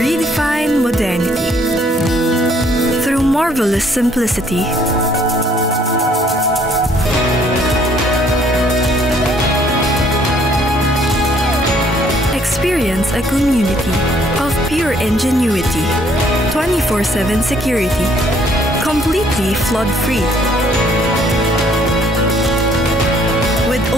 Redefine modernity through marvelous simplicity. Experience a community of pure ingenuity, 24 7 security, completely flood free.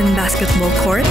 Basketball court,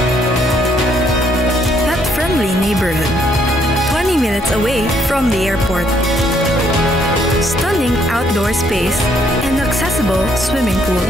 pet friendly neighborhood, 20 minutes away from the airport. Stunning outdoor space and accessible swimming pool.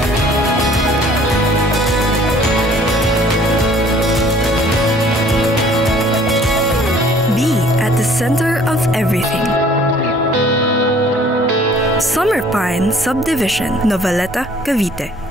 Be at the center of everything. Summer Pine Subdivision, Noveleta, Cavite.